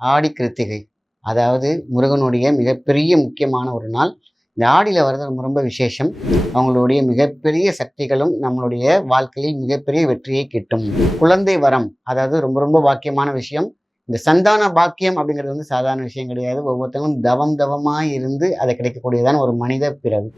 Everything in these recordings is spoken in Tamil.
ஆடி கிருத்திகை. அதாவது முருகனுடைய மிகப்பெரிய முக்கியமான ஒரு நாள். இந்த ஆடியில் வர்றது ரொம்ப ரொம்ப விசேஷம். அவங்களுடைய மிகப்பெரிய சக்திகளும் நம்மளுடைய வாழ்க்கையில் மிகப்பெரிய வெற்றியை கிட்டும். குழந்தை வரம் அதாவது ரொம்ப ரொம்ப பாக்கியமான விஷயம். இந்த சந்தான பாக்கியம் அப்படிங்கிறது வந்து சாதாரண விஷயம் கிடையாது. ஒவ்வொருத்தவங்களும் தவம் தவமாக இருந்து அதை கிடைக்கக்கூடியதான ஒரு மனித பிறகு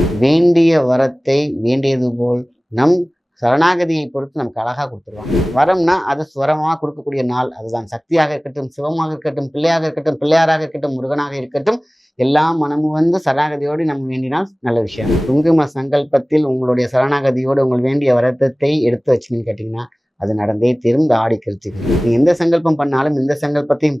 வேண்டிய வரத்தை வேண்டியது போல் நம் சரணாகதியை பொறுத்து நமக்கு அழகாக கொடுத்துருவாங்க வரம்னா அது சுவரமாக கொடுக்கக்கூடிய நாள் அதுதான். சக்தியாக இருக்கட்டும் சிவமாக இருக்கட்டும் பிள்ளையாக இருக்கட்டும் பிள்ளையாராக இருக்கட்டும் முருகனாக இருக்கட்டும் எல்லா மனமும் வந்து சரணாகதியோடு நம்ம வேண்டினால் நல்ல விஷயம். குங்கும சங்கல்பத்தில் உங்களுடைய சரணாகதியோடு உங்கள் வேண்டிய வரத்தத்தை எடுத்து வச்சுன்னு கேட்டிங்கன்னா அது நடந்தே தீரும். இந்த ஆடி கிருத்திகை. நீங்கள் எந்த சங்கல்பம் பண்ணாலும் இந்த சங்கல்பத்தையும்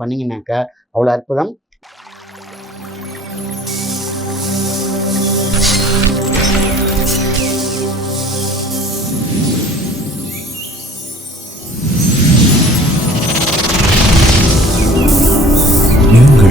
பண்ணீங்கன்னாக்கா அவ்வளோ அற்புதம்.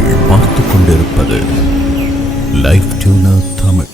நீங்கள் கொண்டிருப்பது லைஃப் டியூனர் தமிழ்.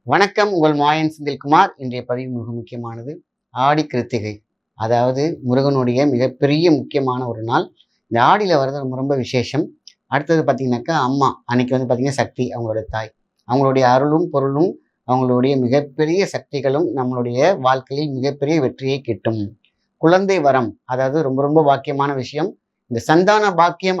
வணக்கம் உங்கள் மாயன் செந்தில்குமார். இன்றைய பதிவு மிக முக்கியமானது. ஆடி கிருத்திகை. அதாவது முருகனுடைய மிகப்பெரிய முக்கியமான ஒரு நாள். இந்த ஆடியில் வர்றது ரொம்ப ரொம்ப விசேஷம். அடுத்தது பார்த்தீங்கன்னாக்கா அம்மா. அன்னைக்கு வந்து பார்த்தீங்கன்னா சக்தி அவங்களோட தாய். அவங்களுடைய அருளும் பொருளும் அவங்களுடைய மிகப்பெரிய சக்திகளும் நம்மளுடைய வாழ்க்கையில் மிகப்பெரிய வெற்றியை கிட்டும். குழந்தை வரம். அதாவது ரொம்ப ரொம்ப பாக்கியமான விஷயம். இந்த சந்தான பாக்கியம்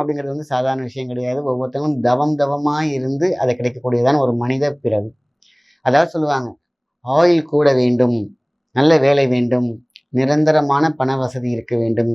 அப்படிங்கிறது வந்து சாதாரண விஷயம் கிடையாது. ஒவ்வொருத்தவங்களும் தவம் தவமாக இருந்து அதை கிடைக்கக்கூடியதான ஒரு மனித பிறகு அதாவது சொல்லுவாங்க ஆயில் கூட வேண்டும் நல்ல வேலை வேண்டும் நிரந்தரமான பண வசதி இருக்க வேண்டும்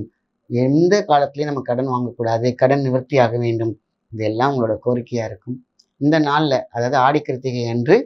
எந்த காலத்துலேயும் நம்ம கடன் வாங்கக்கூடாது கடன் நிவர்த்தி ஆக வேண்டும். இதெல்லாம் உங்களோட கோரிக்கையாக இருக்கும். இந்த நாளில் அதாவது ஆடி கிருத்திகை அன்று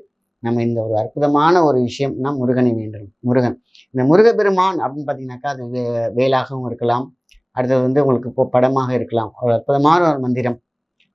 நம்ம இந்த ஒரு அற்புதமான ஒரு விஷயம்னா முருகனை வேண்டும் முருகன். இந்த முருகப்பெருமான் அப்படின்னு பார்த்தீங்கன்னாக்கா அது வே வேலாகவும் இருக்கலாம். அடுத்தது வந்து உங்களுக்கு இப்போ படமாக இருக்கலாம். ஒரு அற்புதமான ஒரு மந்திரம்.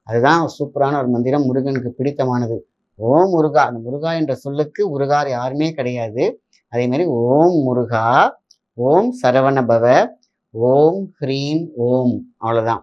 அதுதான் சூப்பரான ஒரு மந்திரம். முருகனுக்கு பிடித்தமானது. ஓம் முருகா. அந்த முருகா என்ற சொல்லுக்கு உருகார் யாருமே கிடையாது. அதே மாதிரி ஓம் முருகா ஓம் சரவணபவ ஓம் ஹ்ரீம் ஓம். அவ்வளோதான்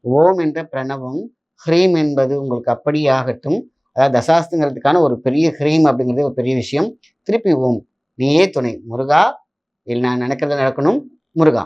ஓம் என்ற பிரணவம் ஹ்ரீம் என்பது உங்களுக்கு அப்படியாகட்டும். அதாவது தசாஸ்துங்கிறதுக்கான ஒரு பெரிய ஹ்ரீம் அப்படிங்கிறது ஒரு பெரிய விஷயம். திருப்பி ஓம். நீயே துணை. முருகா இல்லை நான் நினைக்கிறத நடக்கணும். முருகா.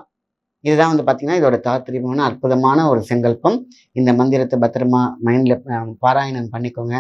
இதுதான் வந்து பார்த்தீங்கன்னா இதோட தாத்திரியமான அற்புதமான ஒரு சங்கல்பம். இந்த மந்திரத்தை பத்திரமா மைண்டில் பாராயணம் பண்ணிக்கோங்க.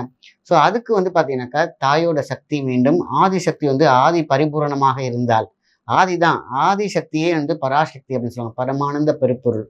ஸோ அதுக்கு வந்து பார்த்தீங்கன்னாக்கா தாயோட சக்தி வேண்டும் ஆதி சக்தி வந்து ஆதி பரிபூரணமாக இருந்தால் ஆதி தான் ஆதி சக்தியே வந்து பராசக்தி அப்படின்னு சொல்லுவாங்க. பரமானந்த பெருப்பொருள்.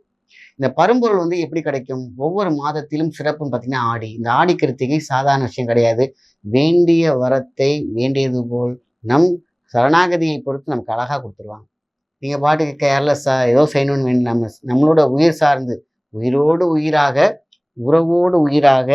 இந்த பரம்பொருள் வந்து எப்படி கிடைக்கும்? ஒவ்வொரு மாதத்திலும் சிறப்புன்னு பார்த்தீங்கன்னா ஆடி. இந்த ஆடி கிருத்திகை சாதாரண விஷயம் கிடையாது. வேண்டிய வரத்தை வேண்டியது போல் நம் சரணாகதியை பொறுத்து நமக்கு அழகாக கொடுத்துருவாங்க. நீங்கள் பாட்டுக்கு கேர்லெஸ்ஸாக ஏதோ செய்யணும்னு வேணும் நம்ம நம்மளோட உயிர் சார்ந்து உயிரோடு உயிராக உறவோடு உயிராக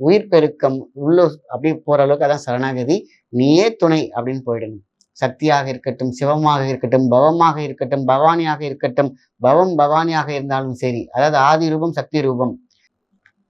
உயிர் பெருக்கம் உள்ள அப்படி போகிற அளவுக்கு அதான் சரணாகதி. நீயே துணை அப்படின்னு போயிடணும். சக்தியாக இருக்கட்டும் சிவமாக இருக்கட்டும் பவமாக இருக்கட்டும் பவானியாக இருக்கட்டும் பவம் பவானியாக இருந்தாலும் சரி அதாவது ஆதி ரூபம் சக்தி ரூபம்.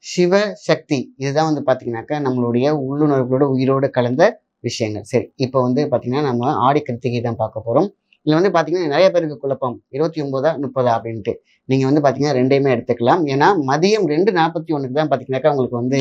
சிவ சக்தி இதுதான் வந்து பார்த்தீங்கன்னாக்கா நம்மளுடைய உள்ளுணர்வுகளோட உயிரோடு கலந்த விஷயங்கள். சரி இப்போ வந்து பார்த்தீங்கன்னா நம்ம ஆடி கிருத்திகை தான் பார்க்க போகிறோம் இதில் வந்து பார்த்தீங்கன்னா நிறைய பேருக்கு குழப்பம். இருபத்தி ஒம்போதா முப்பதா அப்படின்ட்டு. நீங்கள் வந்து பார்த்தீங்கன்னா ரெண்டையுமே எடுத்துக்கலாம். ஏன்னா மதியம் ரெண்டு நாற்பத்தி ஒன்றுக்கு தான் பார்த்தீங்கன்னாக்கா உங்களுக்கு வந்து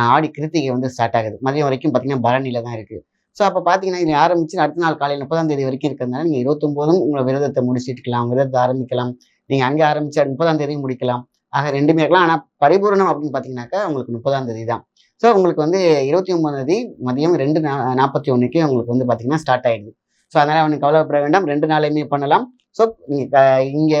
ஆடி கிருத்திகை வந்து ஸ்டார்ட் ஆகுது. மதியம் வரைக்கும் பார்த்தீங்கன்னா பரணியில் தான் இருக்குது ஸோ அப்போ பார்த்தீங்கன்னா இது ஆரம்பிச்சு அடுத்த நாள் காலையில் முப்பதாம் தேதி வரைக்கும் இருக்கிறதுனால நீங்கள் இருபத்தொம்போதும் உங்களை விரதத்தை முடிச்சிட்டுக்கலாம். விரதத்தை ஆரம்பிக்கலாம். நீங்கள் அங்கே ஆரம்பிச்சு முப்பதாம் தேதி முடிக்கலாம். ஆக ரெண்டுமே இருக்கலாம். ஆனால் பரிபூரணம் அப்படின்னு பார்த்தீங்கன்னாக்கா உங்களுக்கு முப்பதாம் தேதி தான். ஸோ உங்களுக்கு வந்து இருபத்தி ஒன்பதாம் தேதி மதியம் ரெண்டு நா நாற்பத்தி ஒன்றுக்கே உங்களுக்கு வந்து பார்த்தீங்கன்னா ஸ்டார்ட் ஆகிடுது ஸோ அதனால் அவனுக்கு கவலைப்பட வேண்டாம். ரெண்டு நாளையுமே பண்ணலாம். ஸோ நீங்கள் இங்கே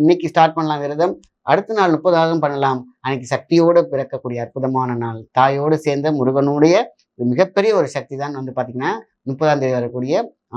இன்னைக்கு ஸ்டார்ட் பண்ணலாம் விரதம். அடுத்த நாள் முப்பதாவதும் பண்ணலாம். அன்னைக்கு சக்தியோடு பிறக்கக்கூடிய அற்புதமான நாள். தாயோடு சேர்ந்த முருகனுடைய மிகப்பெரிய ஒரு சக்தி தான் வந்து பார்த்தீங்கன்னா முப்பதாம் தேதி வரக்கூடிய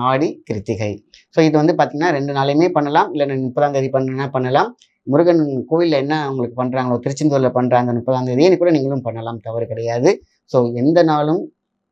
ஆடி கிருத்திகை. ஸோ இது வந்து பார்த்தீங்கன்னா ரெண்டு நாளையுமே பண்ணலாம். இல்லை முப்பதாம் தேதி பண்ணுன்னா பண்ணலாம். முருகன் கோயிலில் என்ன உங்களுக்கு பண்ணுறாங்களோ திருச்செந்தூரில் பண்ணுற அந்த முப்பதாம் தேதியை கூட நீங்களும் பண்ணலாம். தவறு கிடையாது. ஸோ எந்த நாளும்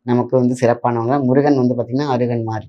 நமக்கு வந்து சிறப்பானவங்க முருகன் வந்து பார்த்திங்கன்னா அருகன் மாறி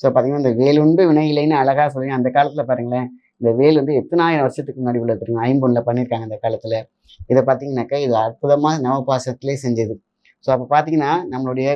ஸோ பார்த்தீங்கன்னா இந்த வேலுண்டு வினையிலைன்னு அழகாக சொல்லி அந்த காலத்தில் பாருங்களேன் இந்த வேல் வந்து எத்தனாயிரம் வருஷத்துக்கு முன்னாடி உள்ள தெரியும்? ஐம்பொன்னில் பண்ணியிருக்காங்க அந்த காலத்தில். இதை பார்த்தீங்கன்னாக்கா இது அற்புதமாக நவபாசத்திலே செஞ்சது. ஸோ அப்போ பார்த்தீங்கன்னா நம்மளுடைய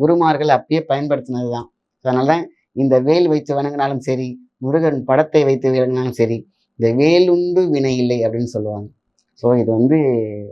குருமார்கள் அப்பயே பயன்படுத்தினது தான் ஸோ அதனால இந்த வேல் வைத்து வணங்கினாலும் சரி முருகன் படத்தை வைத்து வணங்கினாலும் சரி இந்த வேலுண்டு வினை இல்லை அப்படின்னு சொல்லுவாங்க. ஸோ இது வந்து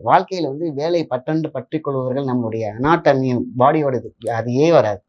வாழ்க்கையில் வந்து வேலை பட்டண்டு பற்றி கொள்பவர்கள் நம்மளுடைய அனாட்டமியம் பாடியோட இது அதையே வராது.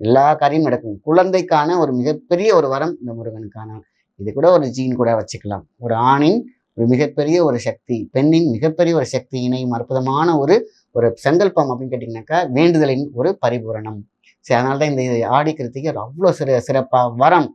எல்லா காரியமும் நடக்கும். குழந்தைக்கான ஒரு மிகப்பெரிய ஒரு வரம் இந்த முருகனுக்கான. இது கூட ஒரு ஜீன் கூட வச்சுக்கலாம். ஒரு ஆணின் ஒரு மிகப்பெரிய ஒரு சக்தி பெண்ணின் மிகப்பெரிய ஒரு சக்தி இணையும் அற்புதமான ஒரு ஒரு சங்கல்பம் அப்படின்னு கேட்டிங்கனாக்கா வேண்டுதலின் ஒரு பரிபூரணம். சரி அதனால தான் இந்த ஆடி கிருத்திகை அவ்வளோ சிற சிறப்பாக வரம்.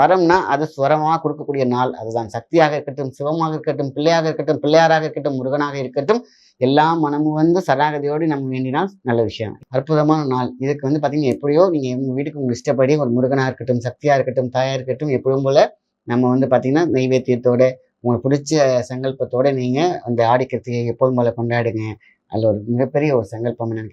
வரம்னா அது ஸ்வரமாக கொடுக்கக்கூடிய நாள். அதுதான் சக்தியாக இருக்கட்டும் சிவமாக இருக்கட்டும் பிள்ளையாக இருக்கட்டும் பிள்ளையாராக இருக்கட்டும் முருகனாக இருக்கட்டும் எல்லா மனமும் வந்து சராகதியோடு நம்ம வேண்டினால் நல்ல விஷயம். அற்புதமான நாள். இதுக்கு வந்து பார்த்தீங்கன்னா எப்படியோ நீங்கள் உங்கள் வீட்டுக்கு உங்கள் இஷ்டப்படி ஒரு முருகனாக இருக்கட்டும் சக்தியாக இருக்கட்டும் தாயாக இருக்கட்டும் எப்பவும் போல் நம்ம வந்து பார்த்திங்கன்னா நைவேத்தியத்தோட உங்களுக்கு பிடிச்ச சங்கல்பத்தோடு நீங்கள் அந்த ஆடி எப்போதும் போல் கொண்டாடுங்க. அதில் ஒரு மிகப்பெரிய ஒரு சங்கல்பம் என்னென்னு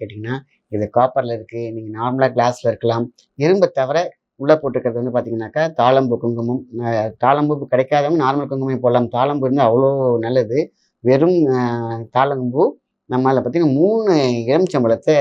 கேட்டிங்கன்னா இது காப்பரில் இருக்குது நீங்கள் நார்மலாக கிளாஸில் இருக்கலாம். இரும்பை தவிர உள்ளே போட்டுக்கிறது வந்து பார்த்தீங்கன்னாக்கா தாளம்பு குங்குமம். அஹ் தாளம்பு கிடைக்காதவங்க நார்மல் குங்குமம் போடலாம். தாளம்பு இருந்தால் அவ்வளோ நல்லது. வெறும் அஹ், தாளம்பூ நம்ம அதில் பார்த்தீங்கன்னா மூணு எலுமிச்சம்பழத்தை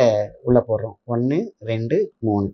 உள்ளே போடுறோம். ஒன்று ரெண்டு மூணு.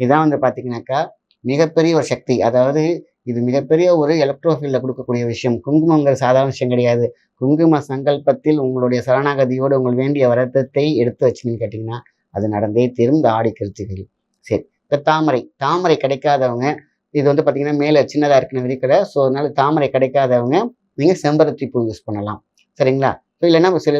இதான் வந்து பார்த்தீங்கன்னாக்கா மிகப்பெரிய ஒரு சக்தி. அதாவது இது மிகப்பெரிய ஒரு எலக்ட்ரோஃபீல்டில் கொடுக்கக்கூடிய விஷயம். குங்குமங்கிற சாதாரண விஷயம் கிடையாது. குங்கும சங்கல்பத்தில் உங்களுடைய சரணாகதியோடு உங்கள் வேண்டிய வரத்தத்தை எடுத்து வச்சுன்னு கேட்டிங்கன்னா அது நடந்தே தீரும். இந்த ஆடி கிருத்திகை சரி. இப்போ தாமரை தாமரை கிடைக்காதவங்க இது வந்து பார்த்தீங்கன்னா மேலே சின்னதாக இருக்குன்னு விரிக்கடை ஸோ அதனால தாமரை கிடைக்காதவங்க நீங்கள் செம்பருத்தி பூ யூஸ் பண்ணலாம். சரிங்களா? ஸோ இல்லைன்னா சில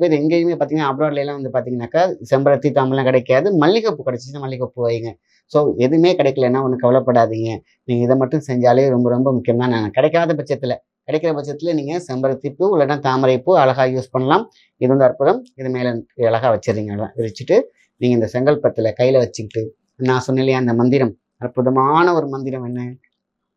பேர் எங்கேயுமே பார்த்தீங்கன்னா abroad வந்து பார்த்தீங்கன்னாக்கா செம்பருத்தி தாமரைலாம் கிடைக்காது. மல்லிகைப்பூ கிடச்சிச்சுன்னா மல்லிகைப்பூ வைங்க. ஸோ எதுவுமே கிடைக்கலன்னா ஒன்றும் கவலைப்படாதீங்க. நீங்கள் இதை மட்டும் செஞ்சாலே ரொம்ப ரொம்ப முக்கியமாக நான் கிடைக்காத பட்சத்தில் கிடைக்கிற பட்சத்தில் நீங்கள் செம்பருத்தி பூ இல்லைன்னா தாமரை பூ அழகாக யூஸ் பண்ணலாம். இது வந்து அற்புதம். இது மேலே அழகாக வச்சிடுறீங்க. விரிச்சிட்டு நீங்கள் இந்த செங்கல்பத்தில் கையில் வச்சுக்கிட்டு நான் சொன்னேன் இல்லையா அந்த மந்திரம். அற்புதமான ஒரு மந்திரம் என்ன?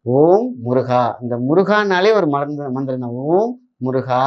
ஓம் முருகா. இந்த முருகானாலே ஒரு மருந்து மந்திரம் தான். ஓம் முருகா.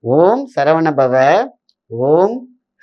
ஓம் சரவணபவ. ஓம்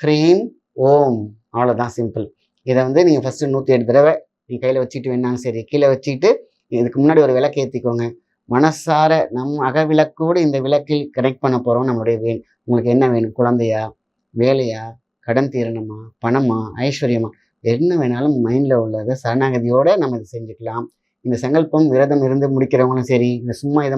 ஹ்ரீம் ஓம். அவ்வளோதான் சிம்பிள் இதை வந்து நீங்கள் ஃபஸ்ட்டு நூற்றி எட்டு தடவை நீங்கள் கையில் வச்சுட்டு வேணாலும் சரி கீழே வச்சுட்டு இதுக்கு முன்னாடி ஒரு விளக்கு ஏற்றிக்கோங்க மனசார நம் அகவிளக்கோடு இந்த விளக்கில் கனெக்ட் பண்ண போகிறோம் நம்மளுடைய வேன் உங்களுக்கு என்ன வேணும்? குழந்தையா? வேலையா? கடன் தீரணமா? பணமா? ஐஸ்வர்யமா? என்ன வேணாலும் மைண்டில் உள்ளதை சரணாகதியோடு நம்ம இதை செஞ்சுக்கலாம். இந்த சங்கல்பம் விரதம் இருந்து முடிக்கிறவங்களும் சரி இந்த சும்மா இதை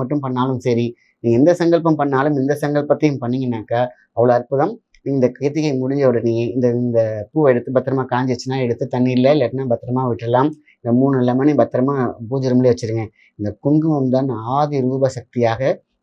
மட்டும் பண்ணாலும் சரி நீங்கள் எந்த சங்கல்பம் பண்ணாலும் இந்த சங்கல்பத்தையும் பண்ணீங்கன்னாக்கா அவ்வளோ அற்புதம். இந்த கிருத்திகை முடிஞ்ச உடனே இந்த இந்த பூவை எடுத்து பத்திரமா காஞ்சிச்சுன்னா எடுத்து தண்ணீரில் இல்லாட்டினா பத்திரமா விட்டுடலாம். இந்த மூணு லெமனையும் பத்திரமா பூஜை ரூம்லேயே வச்சுருங்க. இந்த குங்குமம் தான் ஆதி ரூப சக்தியாக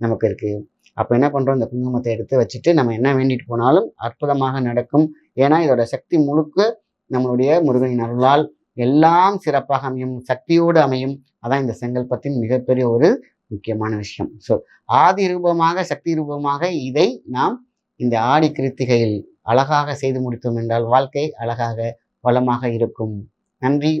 நமக்கு இருக்குது அப்போ என்ன பண்ணுறோம் இந்த குங்குமத்தை எடுத்து வச்சுட்டு நம்ம என்ன வேண்டிட்டு போனாலும் அற்புதமாக நடக்கும். ஏன்னா இதோட சக்தி முழுக்க நம்மளுடைய முருகனின் அருளால் எல்லாம் சிறப்பாக அமையும் சக்தியோடு அமையும். அதான் இந்த செங்கல்பத்தின் மிகப்பெரிய ஒரு முக்கியமான விஷயம். ஸோ ஆதி ரூபமாக சக்தி ரூபமாக இதை நாம் இந்த ஆடி கிருத்திகையில் அழகாக செய்து முடித்தோம் என்றால் வாழ்க்கை அழகாக வளமாக இருக்கும். நன்றி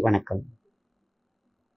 வணக்கம்.